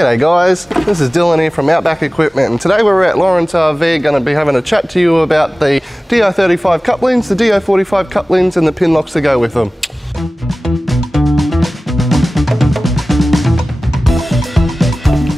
G'day guys, this is Dylan here from Outback Equipment and today we're at Lawrence RV going to be having a chat to you about the DO35 couplings, the DO45 couplings and the pin locks to go with them.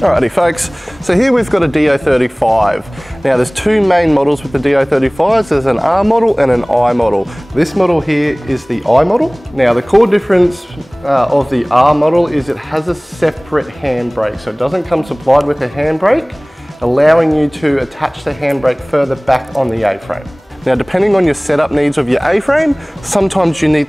Alrighty folks, so here we've got a DO35. Now there's two main models with the DO35s, there's an R model and an I model. This model here is the I model. Now the core difference uh, of the R model is it has a separate handbrake, so it doesn't come supplied with a handbrake, allowing you to attach the handbrake further back on the A-frame. Now depending on your setup needs of your A-frame, sometimes you need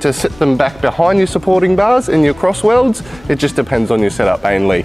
to sit them back behind your supporting bars in your cross welds. It just depends on your setup mainly.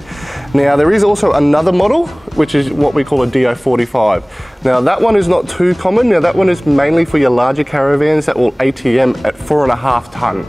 Now there is also another model, which is what we call a DO45. Now that one is not too common. Now that one is mainly for your larger caravans that will ATM at four and a half ton.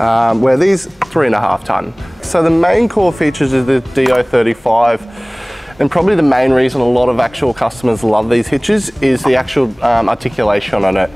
Um, where these three and a half ton. So the main core features of the DO35 and probably the main reason a lot of actual customers love these hitches is the actual um, articulation on it.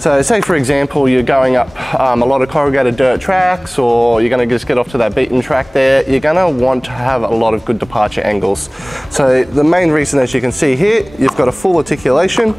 So say for example, you're going up um, a lot of corrugated dirt tracks or you're gonna just get off to that beaten track there, you're gonna want to have a lot of good departure angles. So the main reason as you can see here, you've got a full articulation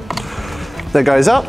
that goes up,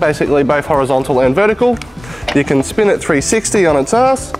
basically both horizontal and vertical. You can spin it 360 on its ass.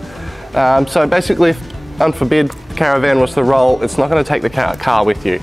Um, so basically, unforbid, caravan was the roll, it's not going to take the car, car with you.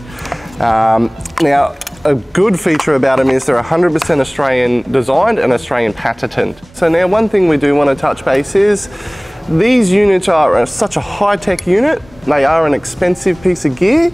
Um, now, a good feature about them is they're 100% Australian designed and Australian patented. So now one thing we do want to touch base is these units are such a high-tech unit, they are an expensive piece of gear.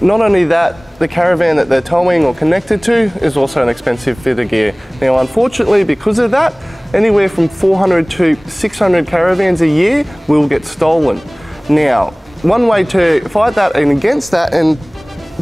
Not only that, the caravan that they're towing or connected to is also an expensive bit of gear. Now unfortunately because of that, anywhere from 400 to 600 caravans a year will get stolen. Now, one way to fight that and against that and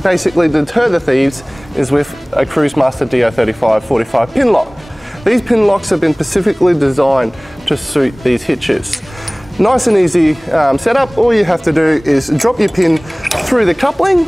basically deter the thieves is with a Cruisemaster DO35 45 pin lock. These pin locks have been specifically designed to suit these hitches. Nice and easy um, setup. All you have to do is drop your pin through the coupling.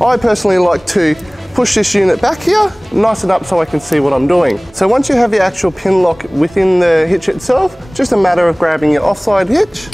I personally like to push this unit back here, nice and up so I can see what I'm doing. So once you have your actual pin lock within the hitch itself, just a matter of grabbing your offside hitch,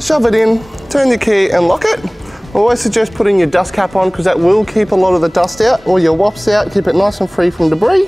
shove it in, turn your key and lock it. I always suggest putting your dust cap on because that will keep a lot of the dust out or your wops out, keep it nice and free from debris.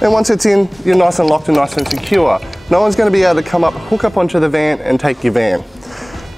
And once it's in, you're nice and locked and nice and secure. No one's going to be able to come up, hook up onto the van and take your van.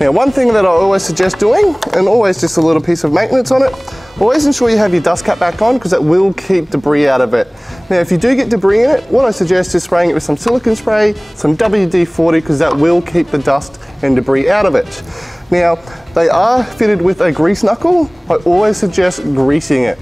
Now one thing that I always suggest doing, and always just a little piece of maintenance on it, always ensure you have your dust cap back on because that will keep debris out of it. Now if you do get debris in it, what I suggest is spraying it with some silicone spray, some WD-40 because that will keep the dust and debris out of it. Now, they are fitted with a grease knuckle. I always suggest greasing it.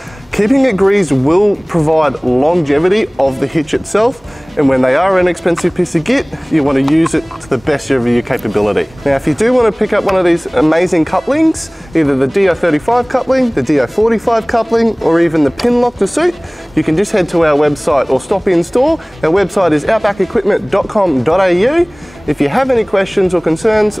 Keeping it greased will provide longevity of the hitch itself and when they are an expensive piece of kit, you want to use it to the best of your capability. Now if you do want to pick up one of these amazing couplings, either the DO35 coupling, the DO45 coupling or even the pin lock to suit, you can just head to our website or stop in store. Our website is outbackequipment.com.au. If you have any questions or concerns,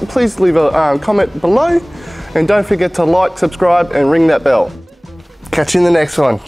please leave a um, comment below and don't forget to like, subscribe and ring that bell. Catch you in the next one.